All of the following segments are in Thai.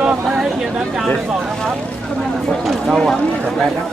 ก็ไม่ให้เกียรตินักการเลยบอกนะครับเราอะจบแล้วนะ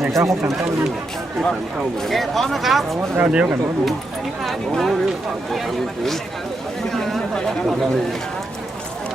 อย่างก็หกสามเท่านี้เอ๊ะพร้อมนะครับเท่าเดียวกันหมด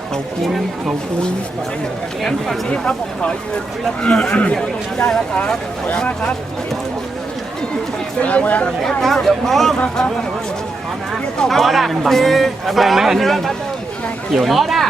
เขาคุ้นเขาคุ้นงั้นฝั่งนี้ครับผมขอยืนวิลาทีเดียวตรงนี้ได้แล้วครับขอบคุณมากครับ ครับเดี๋ยวพร้อมบอสอะแบ่งไหมอันนี้เกี่ยวบนะอสอะ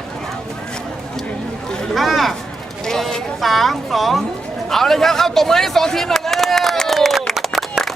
ห้าสี่สามสองเอาเลยครับ เอาตบมือให้สองทีมหน่อยเร็ว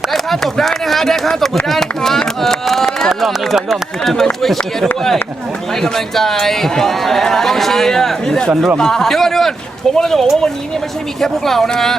ได้ค่าตบได้นะฮะ ได้ค่าตบมือได้นะครับเออส่วนรวมมีส่วนรวมมาช่วยเชียร์ด้วย ให้กำลังใจกองเชียร์มี ส่วนรวม เดี๋ยวก่อนเดี๋ยวก่อนผมก็เลยจะบอกว่าวันนี้เนี่ยไม่ใช่มีแค่พวกเรานะฮะ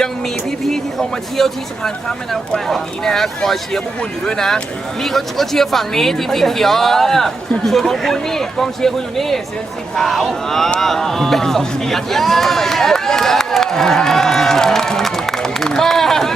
ยังมีพี่ๆที่เขามาเที่ยวที่สะพานข้ามแม่น้ำแควแห่งนี้นะฮะคอยเชียร์พวกคุณอยู่ด้วยนะ นี่เขาก็เชียร์ฝั่งนี้ทีมสีเขียวเออส่วนของคุณนี่กองเชียร์คุณอยู่นี่เสื้อสีขาวแบ่งสองทีม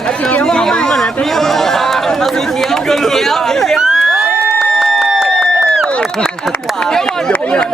มาสีเขียวมาสีเขียวสีเขียวสีเขียวเดี๋ยวก่อนผมนะ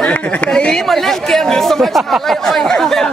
นี่มันเล่นเกมหรือสมัชชาไล่อ้อยกันเนี่ย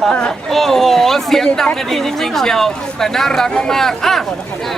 โอ้โห เสียงดังกันดีจริงๆเชียว แต่น่ารักมากๆอะ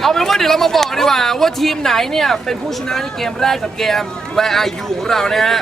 เอาเป็นว่าเดี๋ยวเรามาบอกดีกว่า ว่าทีมไหนเนี่ยเป็นผู้ชนะในเกมแรกกับเกม Where Are You ของเรานะฮะ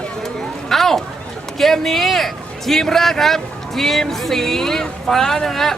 เอ้า เกมนี้ทีมแรกครับ ทีมสีฟ้านะฮะ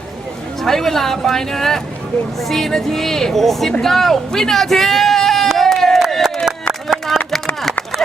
ใช้เวลาไปนะฮะ4นาที 19 วินาทีำไมนานจังอะอะไรอยู่อะ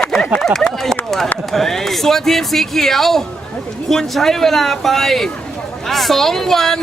ส่วนทีมสีเขียว คุณใช้เวลาไป2วัน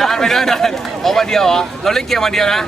นานไปด้วยนะเอาวันเดียวเหรอ เราเล่นเกมวันเดียวนะ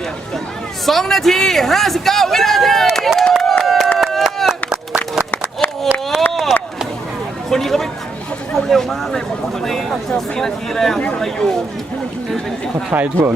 2นาที59วินาที โอ้โห คนนี้เขาไม่เขาเขาเร็วมากเลยผมทำไมสี่นาทีเลยอะทำอะไรอยู่ เขาทายถ่วง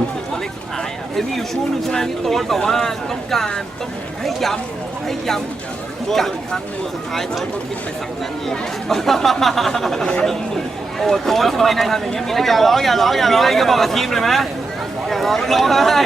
เห็นมีอยู่ช่วงหนึ่งใช่ไหมที่โต๊ดแบบว่าต้องการต้องให้ย้ำ ให้ย้ำพิกัดอีกครั้งหนึ่งสุดท้ายโต๊ดก็คิดไปสามนาทีโอ้โต๊ดทำไมนายทำอย่างเงี้ยมีอะไรจะบอกอย่าร้องอย่าร้องมีอะไรจะบอกกับทีมเลยไหมร้องไห้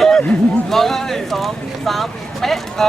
ร้องไห้สองสามเป๊ะเอ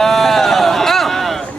ออ้าว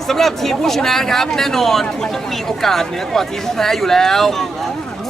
สำหรับทีมผู้ชนะครับ แน่นอนคุณต้องมีโอกาสเหนือกว่าทีมผู้แพ้อยู่แล้ว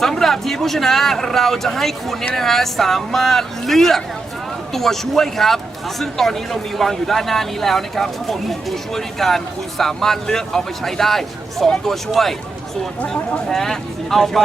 สำหรับทีมผู้ชนะเราจะให้คุณเนี่ยนะฮะสามารถเลือก ตัวช่วยครับ ซึ่งตอนนี้เรามีวางอยู่ด้านหน้านี้แล้วนะครับทั้งหมดหกตัวช่วยด้วยกันคุณสามารถเลือกเอาไปใช้ได้ 2 ตัวช่วย ส่วนทีมผู้แพ้เอาไป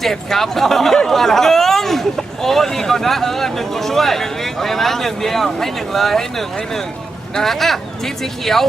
เจ็บครับหนึ่งโอ้ดีก่อนนะเออหนึ่งตัวช่วยโอเคไหมหนึ่งเดียวให้หนึ่งเลยให้หนึ่งให้หนึ่งนะฮะอะทีมสีเขียว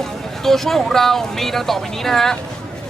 ตัวช่วยของเรามีดังต่อไปนี้นะฮะ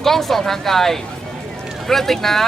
กล้องส่องทางไกลกระติกน้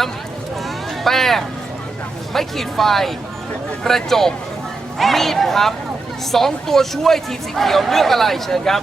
ำแป้งไม่ขีดไฟ กระจก มีดครับสองตัวช่วยทีมสีเขียวเลือกอะไรเชิญครับ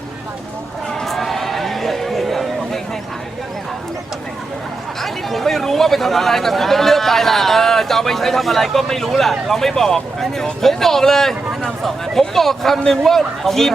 อันนี้ผมไม่รู้ว่าไปทำอะไรแต่คุณต้องเลือกไปล่ะเออจะเอาไปใช้ทำอะไรก็ไม่รู้แหละเราไม่บอก ผมบอกเลย ผมบอกคำหนึ่งว่าทีม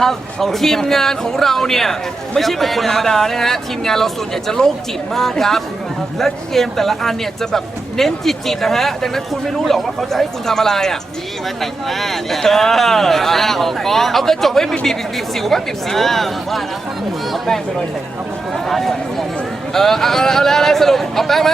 ทีมงานของเราเนี่ย ไม่ใช่บุคคลธรรมดานะฮะ ทีมงานเราส่วนใหญ่จะโรคจิตมากครับ และเกมแต่ละอันเนี่ยจะแบบเน้นจิตจิตๆนะฮะ ดังนั้นคุณไม่รู้หรอกว่าเขาจะให้คุณทำอะไรอะ นี่ไว้แต่งหน้าเนี่ยเออหน้าของกล้องเอากระจกไว้บีบบีบบีบสิวบ้างบีบสิว เออเอาเอาเอาแล้วอะไรสรุปเอาแป้งไหม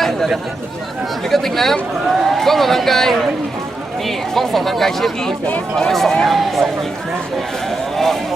หรือกระติกน้ำกล้องส่องทางไกล นี่กล้องส่องทางไกลเชื่อพี่เอาไว้ส่องน้ำส่องยิง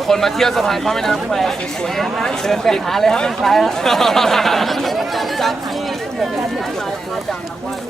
คนมาเที่ยวสะพานข้ามแม่น้ำไปสวยๆทั้งนั้นเดินไปหาเลยครับเป็นใคร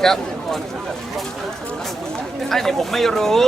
ครับ อ้เนี่ยผมไม่รู้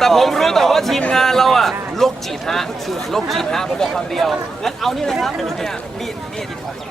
แต่ผมรู้แต่ว่าทีมงานเราอะโรคจิตฮะโรคจิตฮะผมบอกคำเดียวเอานี่เลยครับมีดมีด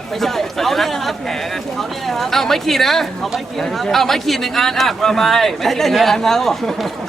ไม่ใช่ เอานี่นะครับแผลไงเอานี่เลยครับ อ้าวไม่ขีดนะ เอาไม่กินครับอ้าวไม่ขีดหนึ่งอันอะมาไปไม่ขีดหนึ่งอันมาก็บอก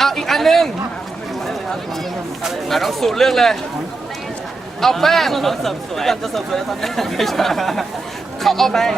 อ้าวอีกอันหนึงอะน้องสูตรเลือกเลย เอาแป้งเสริมสวยกันจะเสริมสวยตอนนี้เขาเอาแป้ง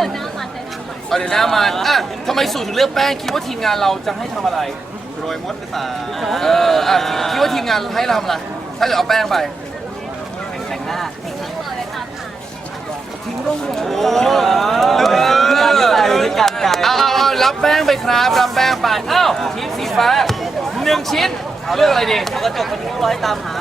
เอาเดี๋ยวหน้ามันอะทำไมสูตรถึงเลือกแป้ง คิดว่าทีมงานเราจะให้ทำอะไร โรยมดหรือเปล่าเอออะคิดว่าทีมงานให้เราทำอะไร ถ้าเกิดเอาแป้งไป แต่งหน้าใส่ด้วยกันไก่เอาเอาเอารับแป้งไปครับ รับแป้งไปอ้าวทีมสีฟ้าหนึ่งชิ้น เลือกอะไรดีกระจกเป็นร้อยตามหา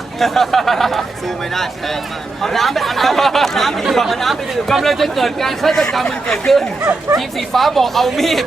สู้ไม่ได้แพงมากเอาน้ำไปเอาน้ำน้ำไปดื่มเอาน้ำไปดื่มกำลังจะเกิดการฆาตกรรมมันเกิดขึ้น ทีมสีฟ้าบอกเอามีด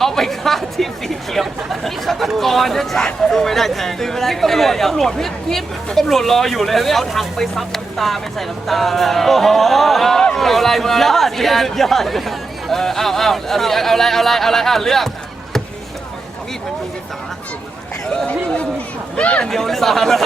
เอาไปฆ่าทีมสีเขียวนี่ฆาตกรจะชัดสู้ไม่ได้แทงนี่ตำรวจตำรวจพี่พี่ตำรวจรออยู่เลยเนี่ยเอาถังไปซับน้ำตาไปใส่น้ำตาโอ้โหเอาอะไรมายอดสีแดงยอดเออเอาเอาเอาสีแดงเอาอะไรเอาอะไรเอาอะไรอะเลือกมีดมันดูมีสาระสูงเดียว สาระ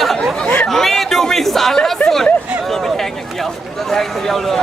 มีดดูมีสาระสุดเกิดไปแทงอย่างเดียว จะแทงทีเดียวเลย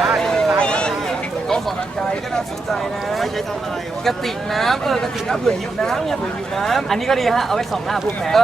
ก็ของทางไกลก็น่าสนใจนะไม่ใช่ทำอะไรวะกระติกน้ำเออกระติกน้ำเผื่อหิวน้ำเนี่ยเผื่อหิวน้ำอันนี้ก็ดีฮะ เอาไว้ส่องหน้าผู้แพ้เอ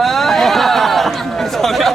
อสองอย่าง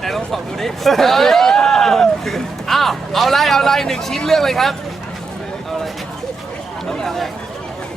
แต่ต้องส่องดูดิเอออ้าวเอาอะไรเอาอะไรหนึ่งชิ้นเลือกเลยครับ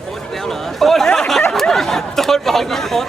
โค้ดแล้วเหรอโต้น โต้นบอก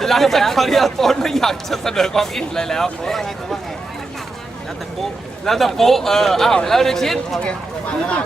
หลังจากคราวที่แล้วโต้นไม่อยากจะเสนอความคิดอะไรแล้วว่าไงเขาว่าไงแล้วแต่ปุ๊บแล้วแต่ปุ๊เอออ้าวแล้วหนึ่งชิ้นโอเคมาแล้วล่ะ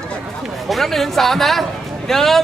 ผมนับหนึ่งถึงสามนะหนึ่ง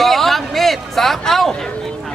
สองมีดสามเอ้า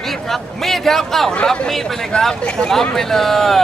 มีดครับ มีดครับอ้าวรับมีดไปเลยครับ รับไปเล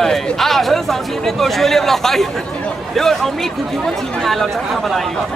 ยอ้าวทั้งสองทีมได้ตัวช่วยเรียบร้อยเดี๋ยวก่อนเอามีดคุณคิดว่าทีมงานเราจะทำอะไรก่อน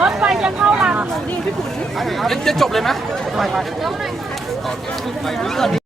รถไฟจะเข้ารางหนูดีพี่ขุนจะจะจบเลยไหม